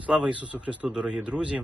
Слава Ісусу Христу, дорогі друзі!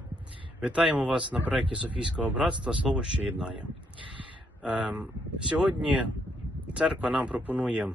Вітаємо вас на проєкті Софійського братства Слово, що єднає. Ем, сьогодні церква нам пропонує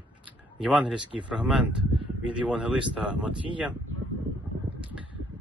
євангельський фрагмент від Євангелиста Матвія,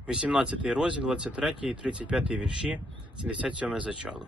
18 розділ, 23 і 35 вірші, 77 зачало.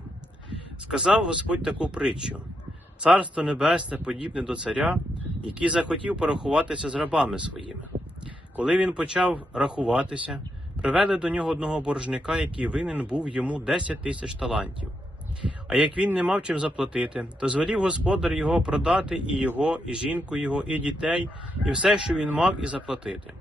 Сказав Господь таку притчу: Царство Небесне подібне до царя, який захотів порахуватися з рабами своїми. Коли він почав рахуватися, привели до нього одного боржника, який винен був йому 10 тисяч талантів. А як він не мав чим заплатити, то звелів господар його продати і його, і жінку його, і дітей, і все, що він мав, і заплатити.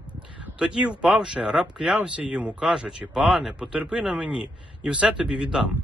Тоді, впавши, раб клявся йому, кажучи: Пане, потерпи на мені, і все тобі віддам.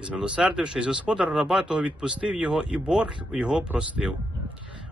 І змилосердившись, господар раба того відпустив його, і борг його простив.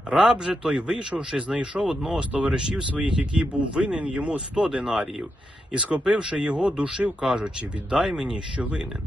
Раб же той, вийшовши, знайшов одного з товаришів своїх, який був винен йому сто динаріїв, і, схопивши його, душив, кажучи: Віддай мені, що винен.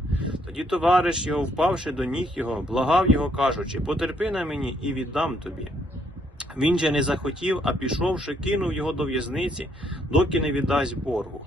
Тоді товариш його, впавши до ніг його, благав його, кажучи: Потерпи на мені і віддам тобі. Він же не захотів, а пішовши, кинув його до в'язниці, доки не віддасть боргу.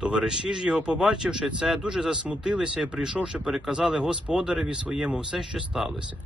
Товариші ж його, побачивши це, дуже засмутилися і, прийшовши, переказали господареві своєму все, що сталося.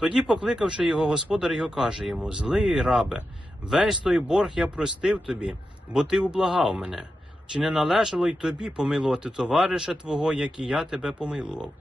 Тоді, покликавши його, господар його каже йому: Злий рабе, весь той борг я простив тобі, бо ти ублагав мене. Чи не належало й тобі помилувати товариша твого, як і я тебе помилував?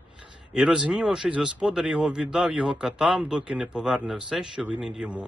І розгнівавшись, господар його віддав його катам, доки не поверне все, що винен йому.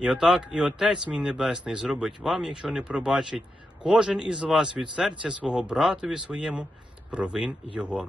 І отак і Отець мій Небесний зробить вам, якщо не пробачить, кожен із вас від серця свого братові своєму провин його.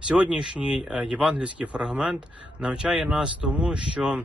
Сьогоднішній е, євангельський фрагмент навчає нас тому, що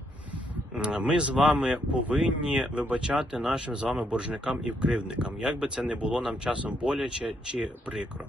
ми з вами повинні вибачати нашим з вами боржникам і вкривникам, як би це не було нам часом боляче чи прикро.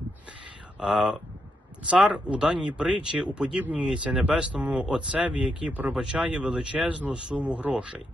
Цар у даній притчі уподібнюється небесному отцеві, який пробачає величезну суму грошей.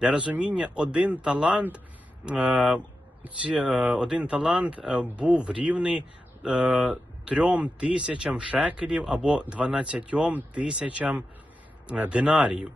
Для розуміння, один талант, е, один талант е, був рівний е, трьом тисячам шекелів або 12 тисячам е, динарів.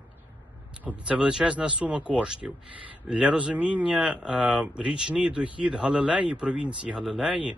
Це величезна сума коштів. Для розуміння е, річний дохід Галилеї, провінції Галилеї,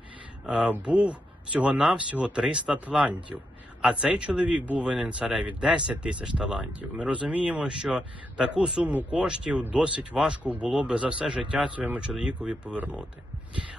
е, був всього-навсього 300 талантів. А цей чоловік був винен цареві 10 тисяч талантів. Ми розуміємо, що таку суму коштів досить важко було би за все життя своєму чоловікові повернути.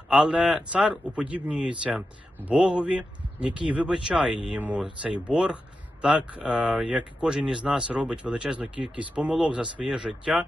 Але цар уподібнюється Богові, який вибачає йому цей борг, так е, як кожен із нас робить величезну кількість помилок за своє життя,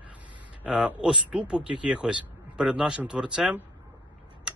е, оступок якихось перед нашим творцем,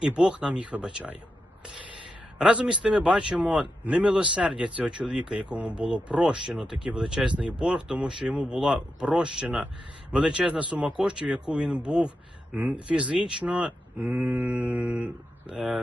і Бог нам їх вибачає. Разом із тим ми бачимо немилосердя цього чоловіка, якому було прощено такий величезний борг, тому що йому була прощена величезна сума коштів, яку він був фізично е,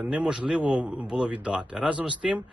неможливо було віддати. Разом з тим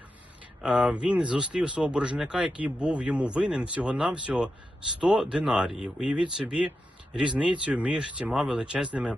е, він зустрів свого боржника, який був йому винен всього-навсього 100 динаріїв. Уявіть собі різницю між цими величезними,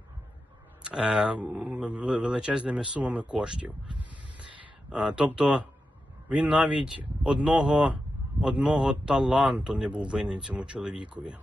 е, величезними сумами коштів. Тобто він навіть одного, одного таланту не був винен цьому чоловікові.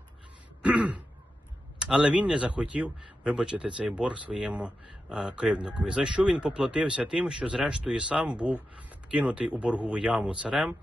Але він не захотів вибачити цей борг своєму е, кривдникові. За що він поплатився тим, що зрештою сам був вкинутий у боргову яму царем,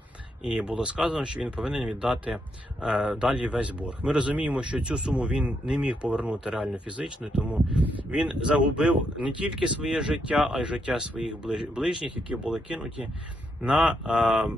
і було сказано, що він повинен віддати е, далі весь борг. Ми розуміємо, що цю суму він не міг повернути реально фізично, тому він загубив не тільки своє життя, а й життя своїх ближніх, які були кинуті на е,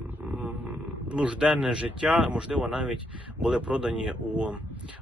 нужденне життя, можливо, навіть були продані у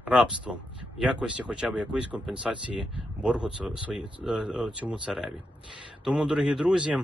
рабство в якості хоча б якоїсь компенсації боргу е, цьому цареві. Тому, дорогі друзі,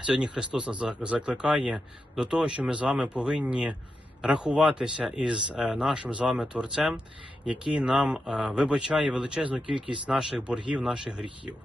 сьогодні Христос нас закликає до того, що ми з вами повинні рахуватися із е, нашим з вами Творцем, який нам е, вибачає величезну кількість наших боргів, наших гріхів.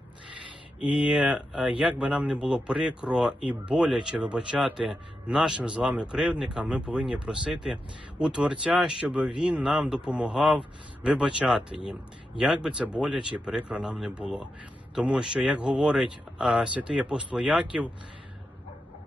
І е, як би нам не було прикро і боляче вибачати нашим з вами кривдникам, ми повинні просити у Творця, щоб він нам допомагав вибачати їм, як би це боляче і прикро нам не було. Тому що, як говорить святий апостол Яків,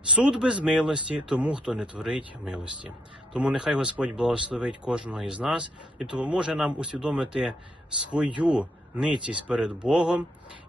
суд без милості тому, хто не творить милості. Тому нехай Господь благословить кожного із нас і допоможе нам усвідомити свою ницість перед Богом,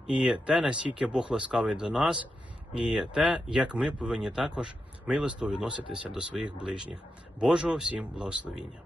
і те, наскільки Бог ласкавий до нас, і те, як ми повинні також милостиво відноситися до своїх ближніх. Божого всім благословіння.